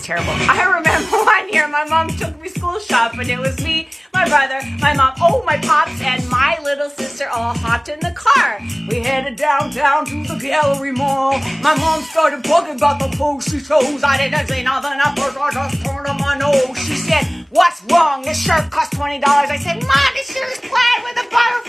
terrible. I remember one year my mom took me school shopping. It was me, my brother, my mom, oh, my pops, and my little sister all hopped in the car. We headed downtown to the gallery mall. My mom started bugging about the clothes she chose. I didn't say nothing at first. I just turned on my nose. She said, What's wrong? This shirt cost $20. I said, Mom, this shirt is plaid with a butterfly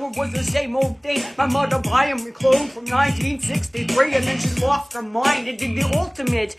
hour was the same old thing. My mother buying me clothes from 1963, and then she lost her mind and did the ultimate.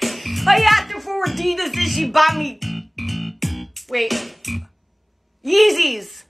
I asked her for Adidas, and she bought me. Wait. Yeezys.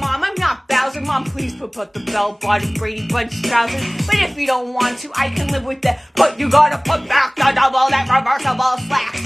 Mom, I'm not Bowser. Mom, please put, put the belt bottom Brady Bunch trousers. But if you don't want to, I can live with that. But you gotta put back the double that reversible slacks.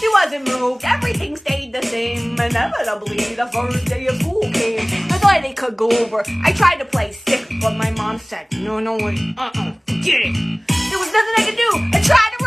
She wasn't moved, everything stayed the same. Inevitably, the first day of school came. I thought they could go over. I tried to play sick, but my mom said, No, no, wait, uh-uh, forget it. There was nothing I could do. I tried to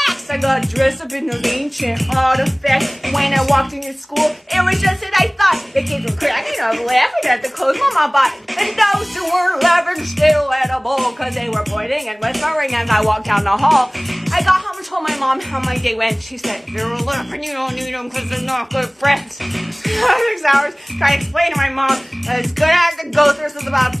I got dressed up in those ancient artifacts. When I walked into school, it was just as I thought. The kids were cracking up, laughing at the clothes Mama bought. And those who were laughing still at a bowl because they were pointing and whispering as I walked down the hall. I got home and told my mom how my day went. She said, You're laughing, you don't need them because they're not good friends. Six hours trying to explain to my mom that it's gonna have to go through this about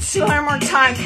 200 more times.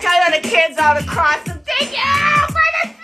Tell the kids all across the thank you for the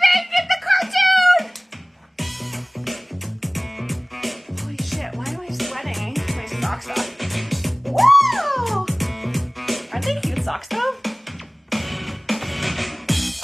socks though?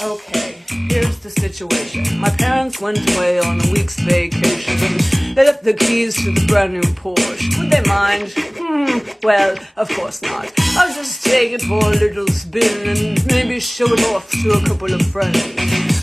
Okay, here's the situation. My parents went away on a week's vacation they left the keys to the brand new Porsche. Would they mind? Hmm, well, of course not. I'll just take it for a little spin and maybe show it off to a couple of friends.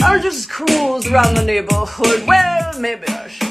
I'll just cruise around the neighborhood. Well, maybe I should.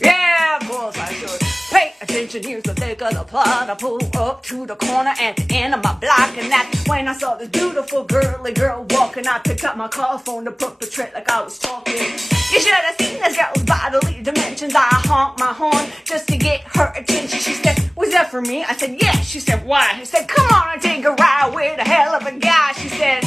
Yeah, of course I should. Pay attention, here's the thick of the plot. I pull up to the corner at the end of my block, and that's when I saw this beautiful girly girl walking. I picked up my car phone to put the trick like I was talking. You should have seen this girl's bodily dimensions. I honk my horn just to get her attention. She said, Was that for me? I said, Yeah. She said, Why? I said, Come on and take a ride with a hell of a guy. She said,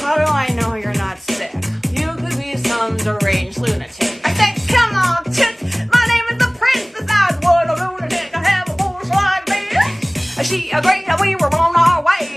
How do I know you're not sick? You could be some deranged lunatic.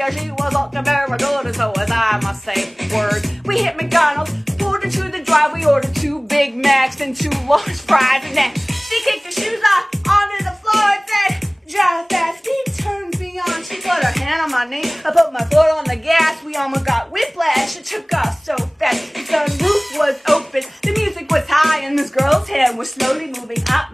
Way. She was looking very good, and so as I must say, word. We hit McDonald's, pulled into the drive. We ordered two Big Macs and two large fries, and then she kicked her shoes off onto the floor and said, Drive fast, speed turns me on. She put her hand on my knee. I put my foot on the gas. We almost got whiplash. It took off so fast. The sunroof was open. The music was high, and this girl's hand was slowly moving up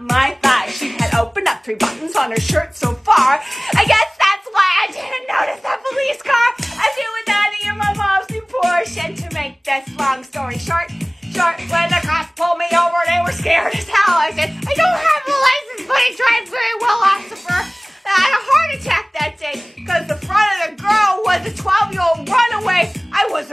my thigh. She had opened up three buttons on her shirt so far. I guess that's why I didn't notice that police car. I did without it in my mom's new Porsche. And to make this long story short, short, when the cops pulled me over, they were scared as hell. I said, I don't have a license, but I drive very well, officer. I had a heart attack that day because the front of the girl was a 12 year old runaway. I was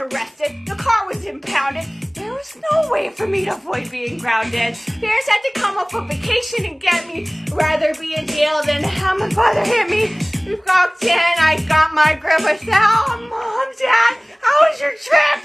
arrested. The car was impounded. There was no way for me to avoid being grounded. Parents had to come up on vacation and get me. Rather be in jail than have my father hit me. We walked in, I got my. I said, Oh, mom, dad, how was your trip?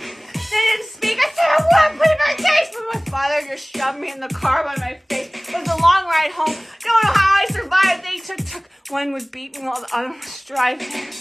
They didn't speak. I said, I want to my case. But my father just shoved me in the car by my face. It was a long ride home. Don't know how I survived. They took, took one was beat me while the other was driving.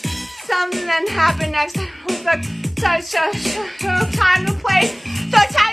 Something then happened next I was like, so, so, so, time to play. So I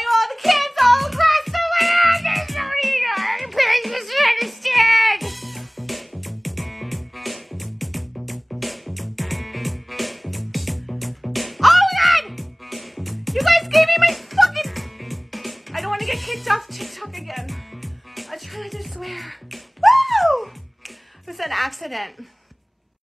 accident.